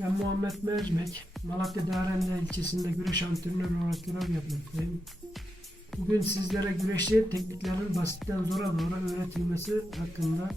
Ben Muhammed Mercimek, Malatya Darende ilçesinde güreş antrenörü olarak görev yapmaktayım. Bugün sizlere güreşte tekniklerin basitten zora doğru öğretilmesi hakkında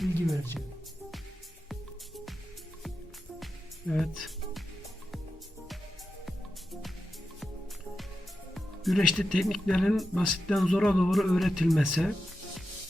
bilgi vereceğim. Evet. Güreşte tekniklerin basitten zora doğru öğretilmesi.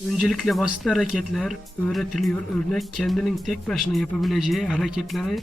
Öncelikle basit hareketler öğretiliyor. Örnek kendinin tek başına yapabileceği hareketleri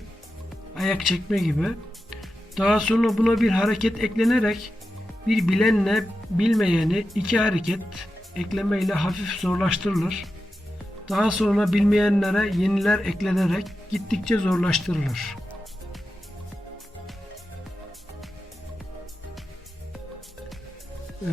ayak çekme gibi. Daha sonra buna bir hareket eklenerek bir bilenle bilmeyeni iki hareket eklemeyle hafif zorlaştırılır. Daha sonra bilmeyenlere yeniler eklenerek gittikçe zorlaştırılır. Ee,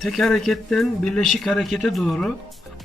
tek hareketten birleşik harekete doğru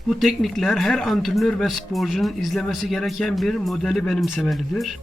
bu teknikler her antrenör ve sporcunun izlemesi gereken bir modeli benimsemelidir.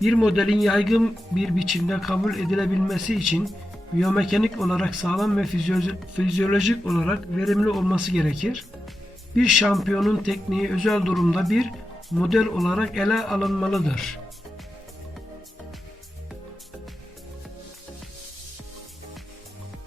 Bir modelin yaygın bir biçimde kabul edilebilmesi için biyomekanik olarak sağlam ve fizyo- fizyolojik olarak verimli olması gerekir. Bir şampiyonun tekniği özel durumda bir model olarak ele alınmalıdır.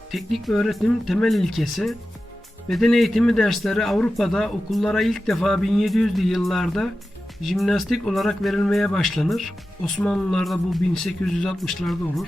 Teknik öğretim temel ilkesi Beden eğitimi dersleri Avrupa'da okullara ilk defa 1700'lü yıllarda jimnastik olarak verilmeye başlanır. Osmanlılarda bu 1860'larda olur.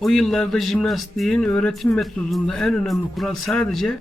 O yıllarda jimnastiğin öğretim metodunda en önemli kural sadece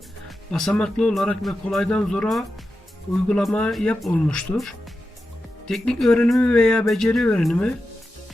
basamaklı olarak ve kolaydan zora uygulama yap olmuştur. Teknik öğrenimi veya beceri öğrenimi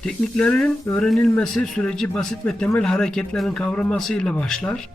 tekniklerin öğrenilmesi süreci basit ve temel hareketlerin kavraması ile başlar.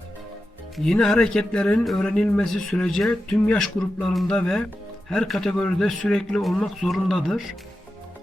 Yeni hareketlerin öğrenilmesi sürece tüm yaş gruplarında ve her kategoride sürekli olmak zorundadır.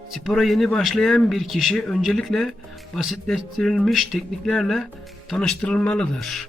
Spora yeni başlayan bir kişi öncelikle basitleştirilmiş tekniklerle tanıştırılmalıdır.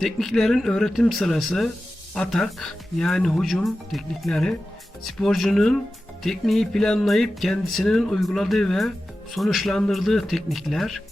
Tekniklerin öğretim sırası atak yani hücum teknikleri sporcunun tekniği planlayıp kendisinin uyguladığı ve sonuçlandırdığı teknikler,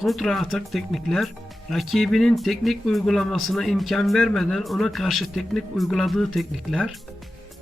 kontra atak teknikler, rakibinin teknik uygulamasına imkan vermeden ona karşı teknik uyguladığı teknikler,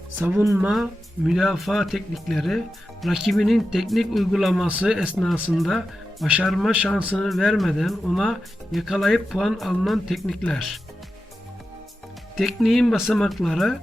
savunma, müdafaa teknikleri, rakibinin teknik uygulaması esnasında başarma şansını vermeden ona yakalayıp puan alınan teknikler. Tekniğin basamakları,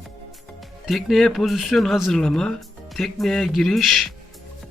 tekneye pozisyon hazırlama, tekneye giriş,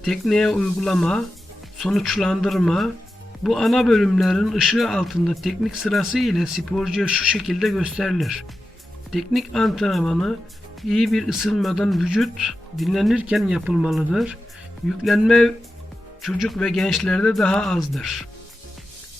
tekneye uygulama, sonuçlandırma, bu ana bölümlerin ışığı altında teknik sırası ile sporcuya şu şekilde gösterilir. Teknik antrenmanı iyi bir ısınmadan vücut dinlenirken yapılmalıdır. Yüklenme çocuk ve gençlerde daha azdır.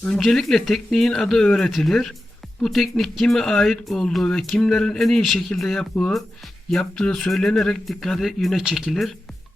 Öncelikle tekniğin adı öğretilir. Bu teknik kime ait olduğu ve kimlerin en iyi şekilde yapığı, yaptığı söylenerek dikkate yöne çekilir.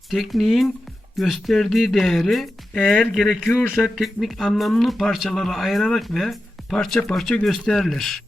Tekniğin gösterdiği değeri eğer gerekiyorsa teknik anlamlı parçalara ayırarak ve parça parça gösterilir.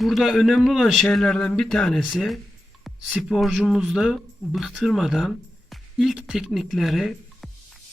Burada önemli olan şeylerden bir tanesi sporcumuzda bıktırmadan ilk teknikleri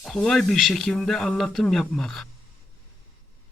kolay bir şekilde anlatım yapmak.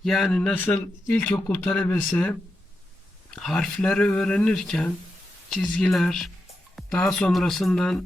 Yani nasıl ilkokul talebesi harfleri öğrenirken çizgiler, daha sonrasından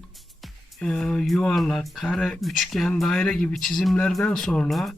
e, yuvarlak, kare, üçgen, daire gibi çizimlerden sonra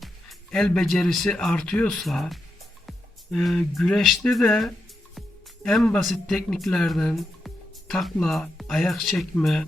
el becerisi artıyorsa e, güreşte de en basit tekniklerden takla, ayak çekme,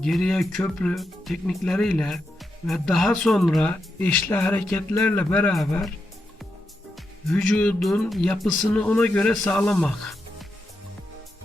geriye köprü teknikleriyle ve daha sonra eşli hareketlerle beraber vücudun yapısını ona göre sağlamak.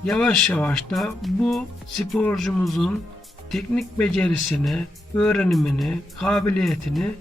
Yavaş yavaş da bu sporcumuzun teknik becerisini, öğrenimini, kabiliyetini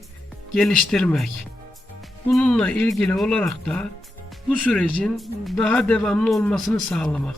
geliştirmek. Bununla ilgili olarak da bu sürecin daha devamlı olmasını sağlamak.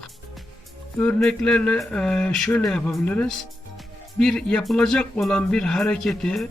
Örneklerle e, şöyle yapabiliriz. Bir yapılacak olan bir hareketi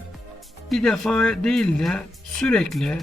bir defa değil de sürekli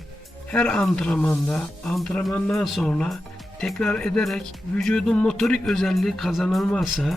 her antrenmanda, antrenmandan sonra tekrar ederek vücudun motorik özelliği kazanılması,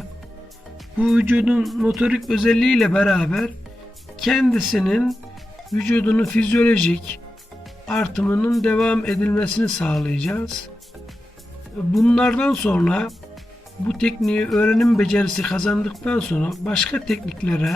bu vücudun motorik özelliğiyle beraber kendisinin vücudunun fizyolojik artımının devam edilmesini sağlayacağız. Bunlardan sonra Bu tekniği öğrenim becerisi kazandıktan sonra başka tekniklere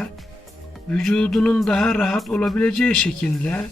vücudunun daha rahat olabileceği şekilde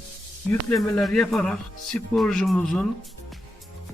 yüklemeler yaparak sporcumuzun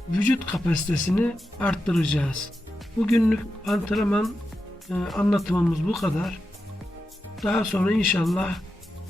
vücut kapasitesini arttıracağız. Bugünlük antrenman anlatımımız bu kadar. Daha sonra inşallah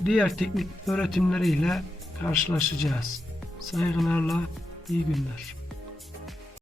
diğer teknik öğretimleriyle karşılaşacağız. Saygılarla iyi günler.